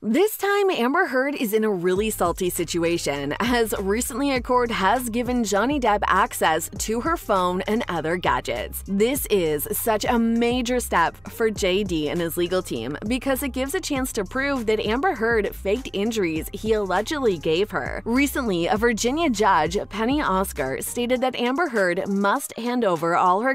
This time, Amber Heard is in a really salty situation, as recently a court has given Johnny Depp access to her phone and other gadgets. This is such a major step for JD and his legal team because it gives a chance to prove that Amber Heard faked injuries he allegedly gave her. Recently, a Virginia judge, Penny Oscar, stated that Amber Heard must hand over all her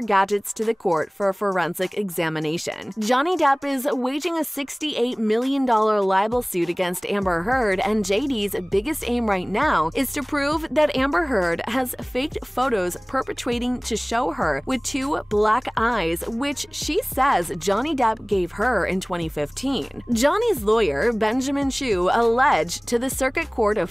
gadgets to the court for a forensic examination. Johnny Depp is waging a $68 million libel suit against Amber Heard, and JD's biggest aim right now is to prove that Amber Heard has faked photos perpetrating to show her with two black eyes, which she says Johnny Depp gave her in 2015. Johnny's lawyer, Benjamin Chew, alleged to the Circuit Court of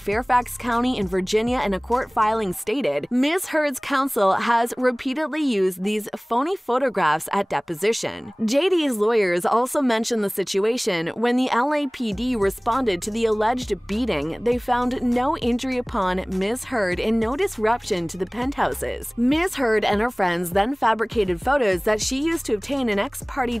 Fairfax County in Virginia in a court filing stated Ms. Heard's counsel has repeatedly used these phony photographs at deposition. JD's lawyers also mentioned the situation when the LAPD responded to the alleged beating, they found no injury upon Ms. Heard and no disruption to the penthouses. Ms. Heard and her friends then fabricated photos that she used to obtain an ex parte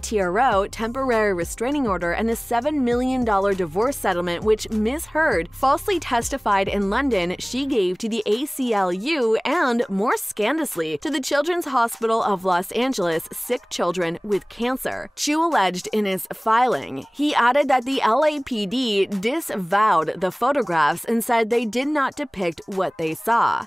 TRO, temporary restraining order, and a $7 million divorce settlement, which Ms. Heard falsely testified in London she gave to the ACLU and, more scandalously, to the Children's Hospital of Los Angeles sick children with cancer. Chew alleged in his filing. He added that the LAPD PD disavowed the photographs and said they did not depict what they saw.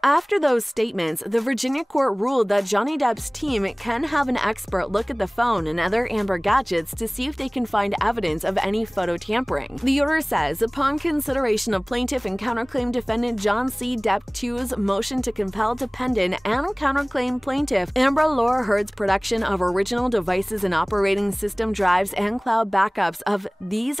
After those statements, the Virginia court ruled that Johnny Depp's team can have an expert look at the phone and other Amber gadgets to see if they can find evidence of any photo tampering. The order says, upon consideration of plaintiff and counterclaim defendant John C. Depp II's motion to compel dependent and counterclaim plaintiff Amber Laura Heard's production of original devices and operating system drives and cloud backups of these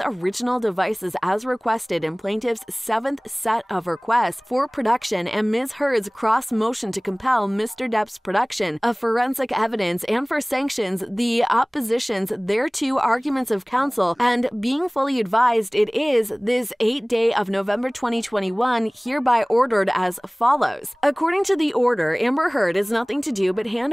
original devices devices as requested in plaintiff's seventh set of requests for production and Ms. Heard's cross motion to compel Mr. Depp's production of forensic evidence and for sanctions the opposition's thereto arguments of counsel and being fully advised it is this 8 day of November 2021 hereby ordered as follows. According to the order, Amber Heard has nothing to do but hand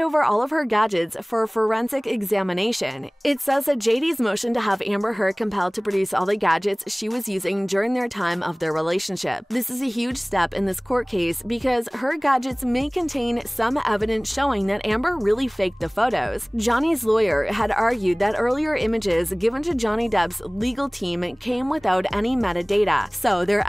over all of her gadgets for forensic examination. It says that JD's motion to have Amber Heard compelled to produce all the gadgets she was using during their time of their relationship. This is a huge step in this court case because her gadgets may contain some evidence showing that Amber really faked the photos. Johnny's lawyer had argued that earlier images given to Johnny Depp's legal team came without any metadata, so their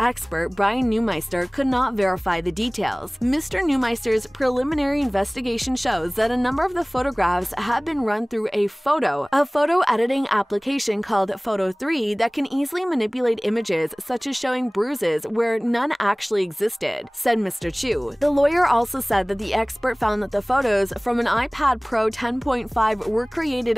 expert, Brian Neumeister, could not verify the details. Mr. Neumeister's preliminary investigation shows that a number of the photographs had been run through a photo, a photo editing application called Photo 3 that can easily manipulate images, such as showing bruises where none actually existed, said Mr. Chew. The lawyer also said that the expert found that the photos from an iPad Pro 10.5 were created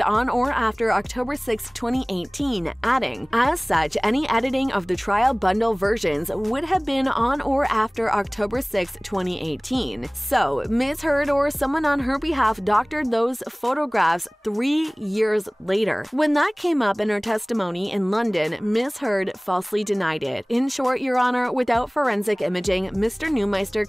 on or after October 6, 2018, adding, As such, any editing of the trial bundle versions would have been on or after October 6, 2018. So, Ms. Heard or someone on her behalf doctored those photographs three years later. When that came up in her testimony in London, Ms. Heard falsely denied it. In short, Your Honor, without forensic imaging, Mr. Neumeister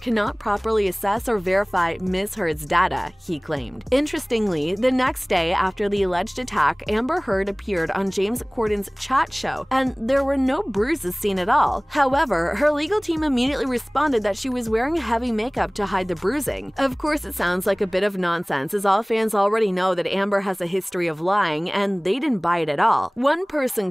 cannot properly assess or verify Ms. Heard's data, he claimed. Interestingly, the next day after the alleged attack, Amber Heard appeared on James Corden's chat show, and there were no bruises seen at all. However, her legal team immediately responded that she was wearing heavy makeup to hide the bruising. Of course, it sounds like a bit of nonsense, as all fans already know that Amber has a history of lying, and they didn't buy it at all. One person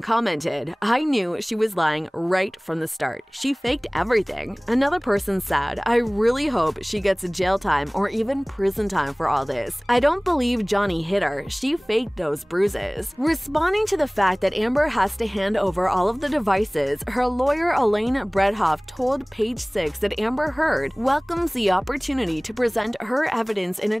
commented, I knew she was lying right from the start. She faked everything. Another person said, I really hope she gets jail time or even prison time for all this. I don't believe Johnny hit her. She faked those bruises. Responding to the fact that Amber has to hand over all of the devices, her lawyer Elaine Bredehoft told Page Six that Amber Heard welcomes the opportunity to present her evidence in a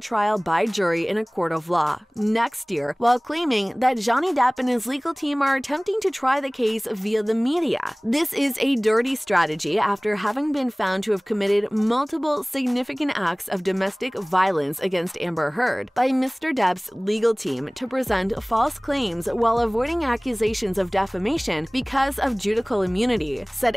trial by jury in a court of law next year, while claiming that Johnny Depp and his legal team are attempting to try the case via the media. This is a dirty strategy after having been found to have committed multiple significant acts of domestic violence against Amber Heard by Mr. Depp's legal team to present false claims while avoiding accusations of defamation because of judicial immunity, said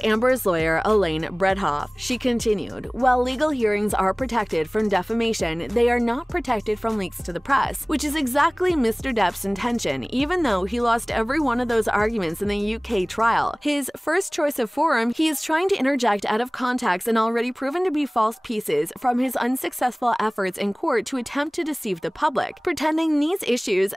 Amber's lawyer Elaine Bredehoft. She continued, While legal hearings are protected from defamation, they are not protected from leaks to the press, which is exactly Mr. Depp's intention, even though he lost every one of those arguments in the UK trial. His first choice of forum, he is trying to interject out of context and already proven to be false pieces from his unsuccessful efforts in court to attempt to deceive the public, pretending these issues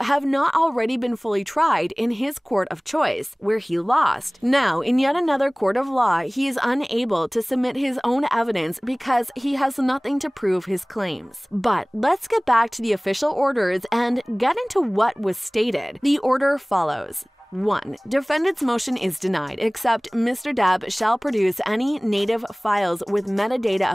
have not already been fully tried in his court of choice, where he lost. Now, in yet another court of law, he is unable to submit his own evidence because he has nothing to prove his claims. But let's get back to the official orders and get into what was stated. The order follows. 1. Defendant's motion is denied, except Mr. Depp shall produce any native files with metadata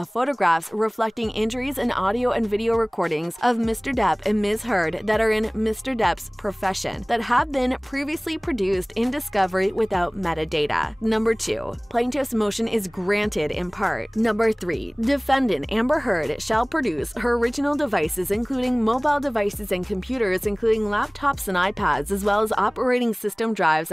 of photographs reflecting injuries and audio and video recordings of Mr. Depp and Ms. Heard that are in Mr. Depp's profession that have been previously produced in discovery without metadata. Number 2. Plaintiff's motion is granted in part. Number 3. Defendant Amber Heard shall produce her original devices including mobile devices and computers including laptops and iPads as well as operating system system drives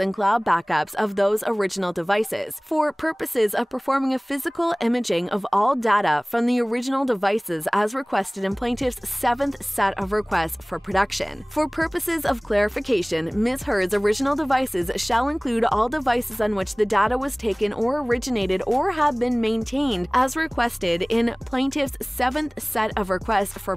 and cloud backups of those original devices for purposes of performing a physical imaging of all data from the original devices as requested in plaintiff's seventh set of requests for production. For purposes of clarification, Ms. Heard's original devices shall include all devices on which the data was taken or originated or have been maintained as requested in plaintiff's seventh set of requests for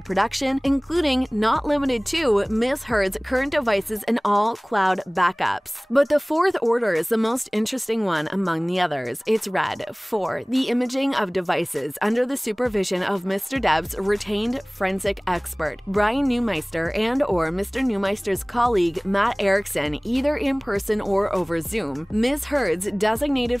production, including not limited to Ms. Heard's current devices and all cloud backups. But the fourth order is the most interesting one among the others. It's read for the imaging of devices under the supervision of Mr. Depp's retained forensic expert, Brian Neumeister, and or Mr. Neumeister's colleague, Matt Erickson, either in person or over Zoom. Ms. Heard's designated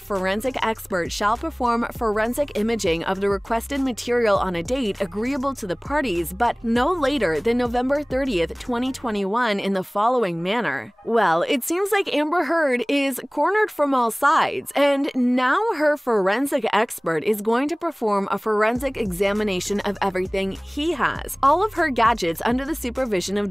forensic expert shall perform forensic imaging of the requested material on a date agreeable to the parties, but no later than November 30th, 2021 in the following manner. Well, it seems like like Amber Heard is cornered from all sides, and now her forensic expert is going to perform a forensic examination of everything he has, all of her gadgets under the supervision of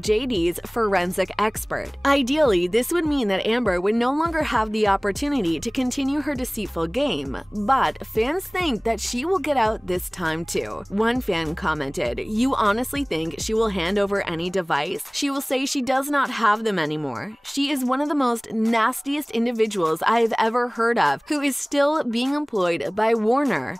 JD's forensic expert. Ideally, this would mean that Amber would no longer have the opportunity to continue her deceitful game, but fans think that she will get out this time too. One fan commented, You honestly think she will hand over any device? She will say she does not have them anymore. She is one of the most most nastiest individuals I have ever heard of, who is still being employed by Warner.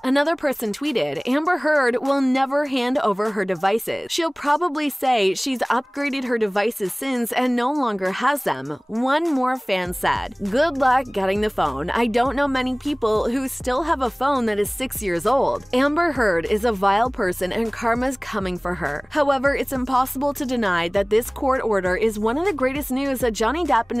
Another person tweeted, Amber Heard will never hand over her devices. She'll probably say she's upgraded her devices since and no longer has them. One more fan said, Good luck getting the phone. I don't know many people who still have a phone that is six years old. Amber Heard is a vile person and karma's coming for her. However, it's impossible to deny that this court order is one of the greatest news that Johnny Depp and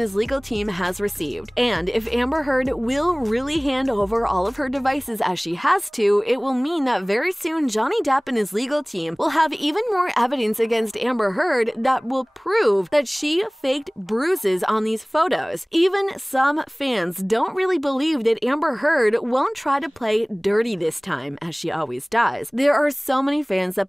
his legal legal team has received. And if Amber Heard will really hand over all of her devices as she has to, it will mean that very soon Johnny Depp and his legal team will have even more evidence against Amber Heard that will prove that she faked bruises on these photos. Even some fans don't really believe that Amber Heard won't try to play dirty this time, as she always does. There are so many fans that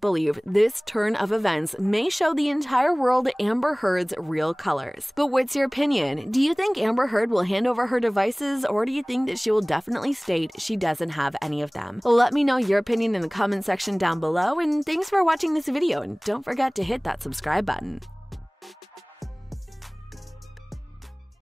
believe this turn of events may show the entire world Amber Heard's real colors. But what's your opinion? Do do you think Amber Heard will hand over her devices, or do you think that she will definitely state she doesn't have any of them? Let me know your opinion in the comment section down below, and thanks for watching this video, and don't forget to hit that subscribe button.